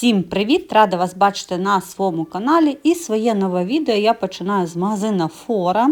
Всім привіт! Рада вас бачити на своєму каналі. І своє нове відео я починаю з магазина Фора.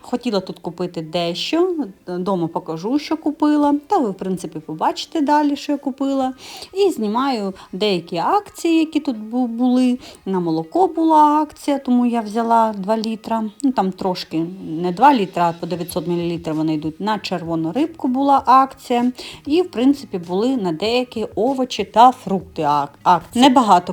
Хотіла тут купити дещо. Дома покажу, що купила. Та ви, в принципі, побачите далі, що я купила. І знімаю деякі акції, які тут були. На молоко була акція, тому я взяла 2 літра. Ну там трошки не 2 літра, а по 900 мл вони йдуть. На червону рибку була акція. І, в принципі, були на деякі овочі та фрукти ак- акції. Небагато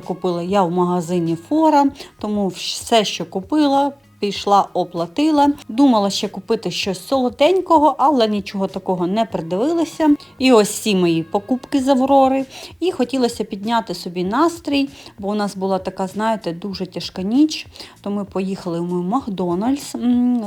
купила я в магазині Фора, тому все, що купила, пішла, оплатила. Думала ще купити щось солоденького, але нічого такого не придивилася. І ось ці мої покупки з Аврори. І хотілося підняти собі настрій, бо у нас була така, знаєте, дуже тяжка ніч. То ми поїхали в Макдональдс.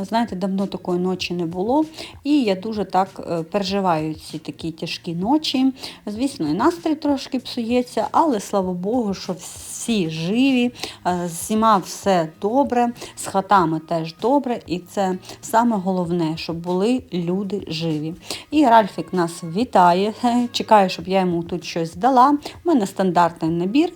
Знаєте, давно такої ночі не було. І я дуже так е, переживаю ці такі тяжкі ночі. Звісно, і настрій трошки псується, але слава Богу, що всі живі, е, з всіма все добре, з хатами теж добре, і це саме головне, щоб були люди живі. І Ральфік нас вітає, чекає, щоб я йому тут щось дала. У мене стандартний набір,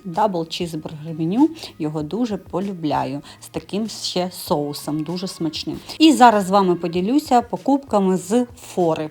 дабл чізбургер меню. Його дуже полюбляю з таким ще соусом, дуже смачним. І зараз з вами поділюся покупками з фори.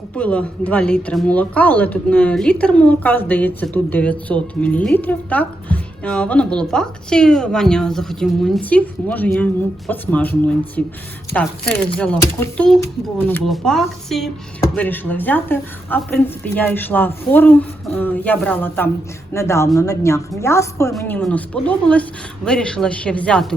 Купила 2 літри молока, але тут не літр молока, здається, тут 900 мл. Так? Воно було по акції. Ваня захотів млинців, може я йому посмажу млинців. Так, це я взяла коту, бо воно було по акції. Вирішила взяти. А в принципі я йшла в фору. Е, Я брала там недавно на днях м'яско, і мені воно сподобалось. Вирішила ще взяти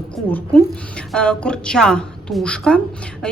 курку, Е, курча тушка.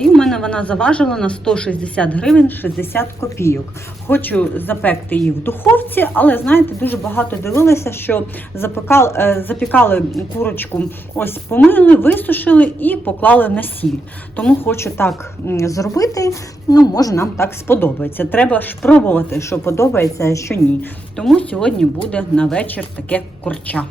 І в мене вона заважила на 160 гривень 60 копійок. Хочу запекти її в духовці, але знаєте, дуже багато дивилася, що запекали, е, запікали курочку, ось помили, висушили і поклали на сіль. Тому хочу так зробити. Ну, може, нам так сподобається. Треба ж пробувати, що подобається, що ні. Тому сьогодні буде на вечір таке курча.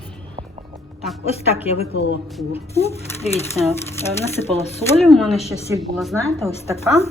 Так, ось так я виклала курку. Дивіться, е, насипала солі. У мене ще сіль була, знаєте, ось така.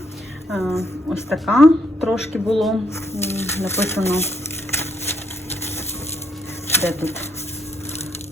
Е, Ось така трошки було написано. Де тут?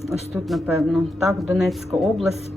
Ось тут, напевно. Так, Донецька область,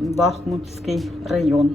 Бахмутський район.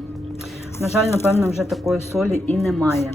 На жаль, напевно, вже такої солі і немає.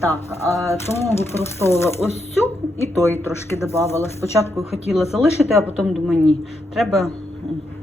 Так, а, тому використовувала ось цю і тої трошки додавала. Спочатку хотіла залишити, а потім думаю, ні, треба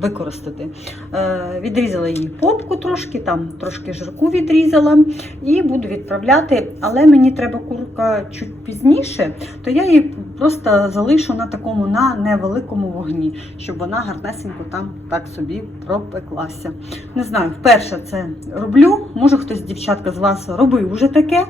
використати. Е, відрізала її попку трошки, там трошки жирку відрізала і буду відправляти. Але мені треба курка чуть пізніше, то я її просто залишу на такому на невеликому вогні, щоб вона гарнесенько там так собі пропеклася. Не знаю, вперше це роблю. Може хтось, дівчатка, з вас робив вже таке.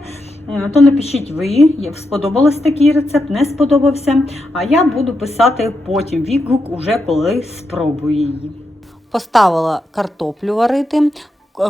Е, То напишіть ви, сподобалось такий рецепт, не сподобався. А я буду писати потім відгук, уже коли спробую її. Поставила картоплю варити.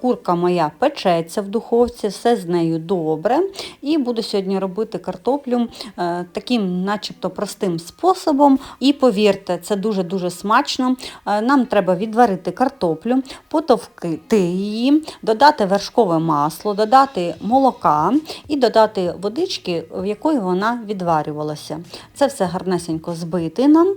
Курка моя печеться в духовці, все з нею добре. І буду сьогодні робити картоплю е, таким, начебто, простим способом. І повірте, це дуже-дуже смачно. Е, нам треба відварити картоплю, потовкти її, додати вершкове масло, додати молока і додати водички, в якої вона відварювалася. Це все гарнесенько збити нам.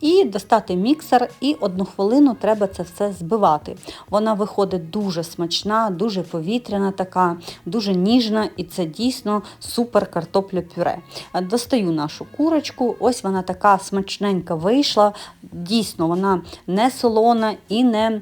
І достати міксер, і одну хвилину треба це все збивати. Вона виходить дуже смачна, дуже повітряна така, дуже ніжна, і це дійсно супер картопля пюре. Достаю нашу курочку, ось вона така смачненька вийшла. Дійсно, вона не солона і не,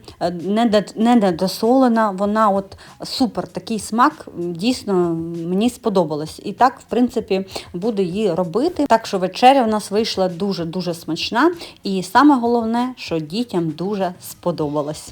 не недосолена. Вона от супер такий смак, дійсно мені сподобалось. І так, в принципі, буду її робити. Так що вечеря в нас вийшла дуже-дуже смачна. І саме головне, що дітям дуже сподобалось.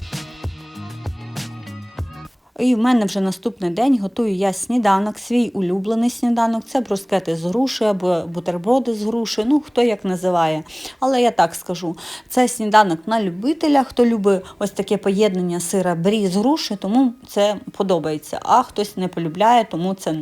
І в мене вже наступний день готую я сніданок, свій улюблений сніданок. Це брускети з груші або бутерброди з груші, ну хто як називає. Але я так скажу, це сніданок на любителя, хто любить ось таке поєднання сира брі з груші, тому це подобається. А хтось не полюбляє, тому це,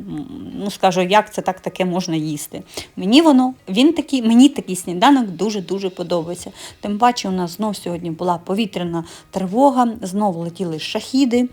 ну скажу, як це так таке можна їсти. Мені воно, він такий, мені такий сніданок дуже-дуже подобається. Тим паче, у нас знов сьогодні була повітряна тривога, знов летіли шахіди.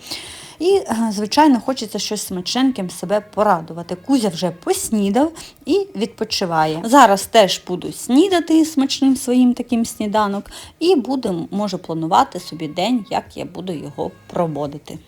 І, е, звичайно, хочеться щось смаченьким себе порадувати. Кузя вже поснідав і відпочиває. Зараз теж буду снідати смачним своїм таким сніданок, і буду, можу планувати собі день, як я буду його проводити.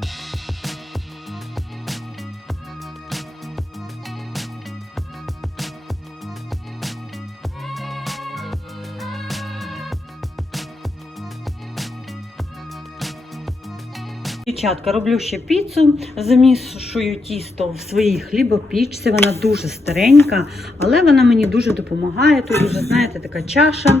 Дівчатка, роблю ще піцу, замішую тісто в своїй хлібопічці. Вона дуже старенька, але вона мені дуже допомагає. Тут вже, знаєте, така чаша.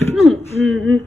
Ну,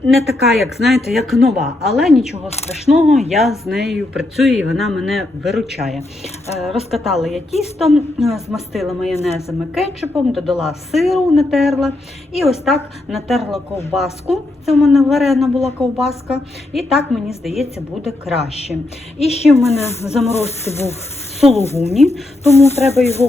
не така, як знаєте, як нова, але нічого страшного, я з нею працюю і вона мене виручає. Е, Розкатала я тісто, е, змастила майонезом і кетчупом, додала сиру, натерла. І ось так натерла ковбаску. Це в мене варена була ковбаска. І так, мені здається, буде краще. І ще в мене в заморозці був сулугуні, тому треба його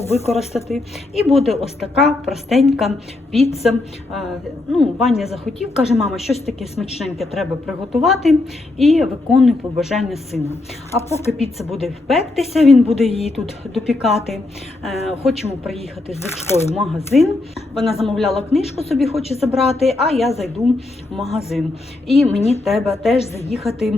використати. І буде ось така простенька піца. Е, Ну, Ваня захотів, каже, мама, щось таке смачненьке треба приготувати і виконую побажання сина. А поки піца буде впектися, він буде її тут допікати. Е, Хочемо приїхати з дочкою в магазин. Вона замовляла книжку, собі хоче забрати, а я зайду в магазин. І мені треба теж заїхати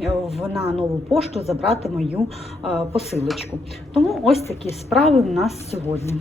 е, на нову пошту, забрати мою посилочку. Тому ось такі справи в нас сьогодні.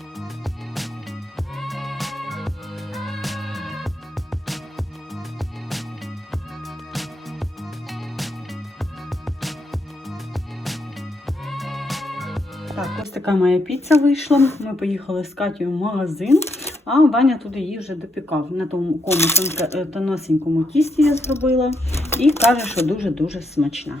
Така моя піца вийшла. Ми поїхали з Катєю в магазин, а Ваня туди її вже допікав. На тому кому е, тоносенькому тісті я зробила. І каже, що дуже-дуже смачна.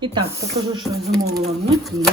І так, покажу, що я замовила в Нокілі.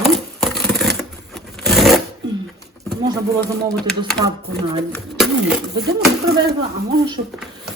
Можна було замовити доставку на ну, будинок привезла, а може, щоб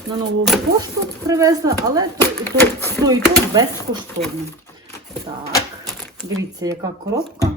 на нову пошту привезла, але то, то, то і то безкоштовно. Так, дивіться, яка коробка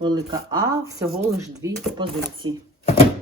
велика, а всього лиш дві позиції.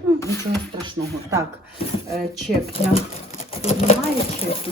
Ну, нічого страшного. Так, е. Тут немає чеку?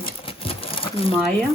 Немає.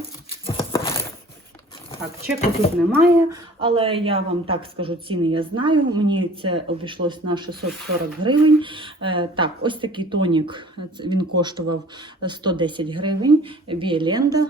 Так, чеку тут немає, але я вам так скажу, ціни я знаю. Мені це обійшлось на 640 гривень. Е, так, ось такий тонік, він коштував 110 гривень. Біеленда.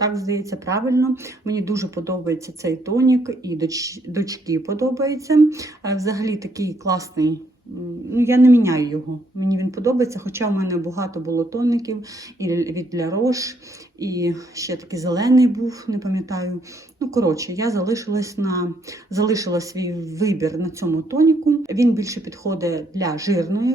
Так, здається, правильно. Мені дуже подобається цей тонік, і доч, дочки подобається. Е, Взагалі такий класний. Ну, я не міняю його. Мені він подобається, хоча в мене багато було тоників і від Ля Рош, і ще такий зелений був, не пам'ятаю. Ну, коротше, я залишилась на залишила свій вибір на цьому тоніку. Він більше підходить для жирної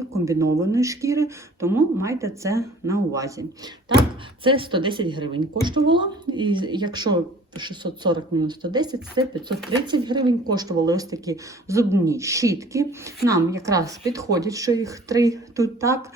комбінованої шкіри, тому майте це на увазі. Так, це 110 гривень коштувало. І якщо 640 мінус 110, це 530 гривень коштували ось такі зубні щітки. Нам якраз підходять, що їх три тут так.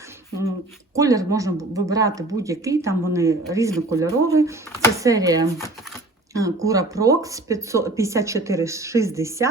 Колір можна вибирати будь-який, там вони різнокольорові. Це серія Кура Прокс 54,60,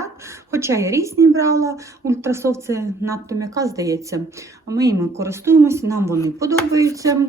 хоча я різні брала. Ультрасофт це надто м'яка, здається. Ми їми користуємося, нам вони подобаються.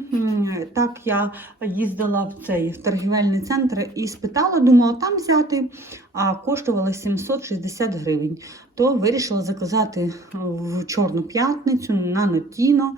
Так, я їздила в цей в торгівельний центр і спитала, думала там взяти, а коштували 760 гривень. То вирішила заказати в Чорну п'ятницю на Нотіно.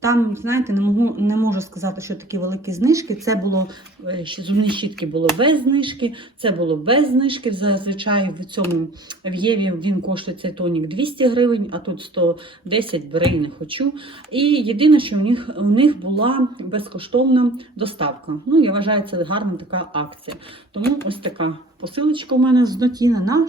Там, знаєте, не можу, не можу сказати, що такі великі знижки. Це було е, ще зубні щітки було без знижки, це було без знижки. Зазвичай в цьому в Єві він коштує цей тонік 200 гривень, а тут 110 бери і не хочу. І єдине, що у них у них була безкоштовна доставка. Ну, я вважаю, це гарна така акція. Тому ось така посилочка у мене з Нотіна на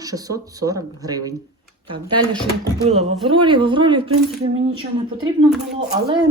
640 гривень. Так, далі, що я купила в Аврорі. В Аврорі, в принципі, мені нічого не потрібно було, але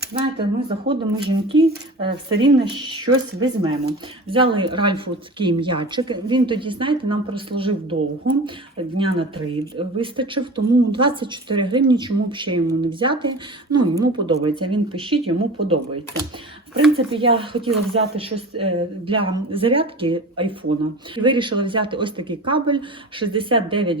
знаєте, ми заходимо, жінки, е, все рівно щось візьмемо. Взяли Ральфу такий м'ячик. Він тоді, знаєте, нам прослужив довго, дня на три вистачив, тому 24 гривні, чому б ще йому не взяти. Ну, йому подобається. Він пишіть, йому подобається. В принципі, я хотіла взяти щось е, для зарядки айфона. І вирішила взяти ось такий кабель. 69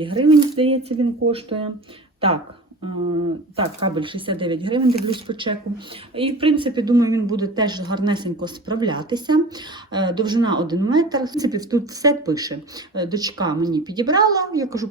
гривень, здається, він коштує. Так. Е, Так, кабель 69 гривень, дивлюсь по чеку. І, в принципі, думаю, він буде теж гарнесенько справлятися. Е, Довжина 1 метр. В принципі, тут все пише. Е, Дочка мені підібрала. Я кажу,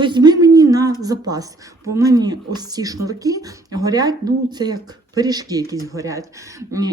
візьми мені на запас, бо мені ось ці шнурки горять, ну, це як пиріжки якісь горять.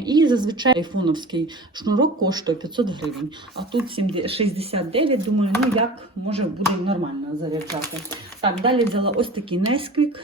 І зазвичай айфоновський шнурок коштує 500 гривень, а тут 70 69, думаю, ну як може буде нормально заряджати. Так, далі взяла ось такий Nesquik,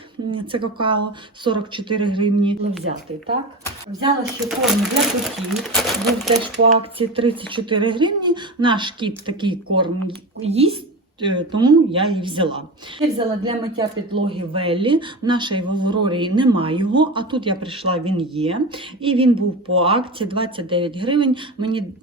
це какао, 44 гривні. Взяти, так. Взяла ще корм для котів, був теж по акції 34 гривні. Наш кіт такий корм їсть. Е, Тому я її взяла. Я взяла для миття підлоги Веллі. В нашій в Аврорі немає його, а тут я прийшла, він є. І він був по акції 29 гривень. Мені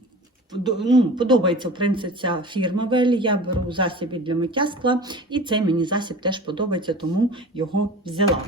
ну, подобається в принципі ця фірма Веллі. Я беру засіб для миття скла, і цей мені засіб теж подобається, тому його взяла.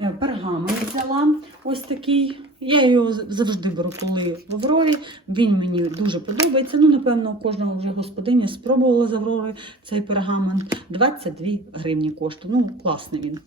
Е, Пергамент взяла ось такий. Я його завжди беру, коли в Аврорі. Він мені дуже подобається. Ну, напевно, кожного вже господиня спробувала з Аврори цей пергамент. 22 гривні коштує. Ну, класний він.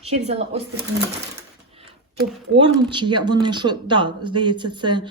Ще взяла ось такий попкорн. Чи я, вони що, да, здається, це е,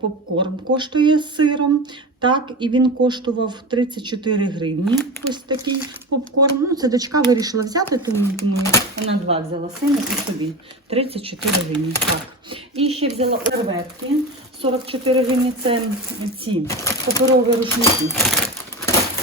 попкорн коштує з сиром. Так, і він коштував 34 гривні. Ось такий попкорн. Ну, це дочка вирішила взяти, тому вона два взяла сину і собі. 34 гривні. Так. І ще взяла серветки. 44 гривні це ці паперові рушники.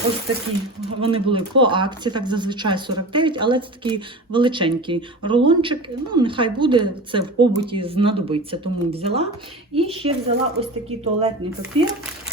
Ось такі вони були по акції, так зазвичай 49, але це такий величенький рулончик. Ну, нехай буде, це в побуті знадобиться, тому взяла. І ще взяла ось такий туалетний папір.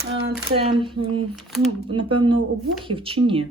Е, Це, ну, напевно, обухів чи ні?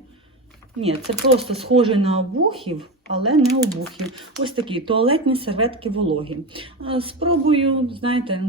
Ні, це просто схоже на обухів, але не обухів. Ось такі туалетні серветки вологі. Спробую, знаєте,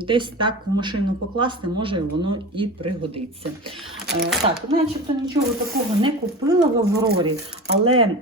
десь так в машину покласти, може воно і пригодиться. Е, Так, начебто нічого такого не купила в Аврорі, але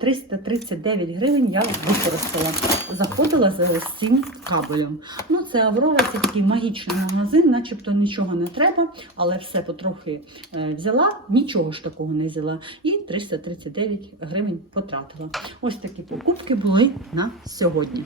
339 гривень я використала. Заходила за цим кабелем. Ну, це Аврора, це такий магічний магазин, начебто нічого не треба, але все потрохи е, взяла, нічого ж такого не взяла. І 339 гривень потратила. Ось такі покупки були на сьогодні.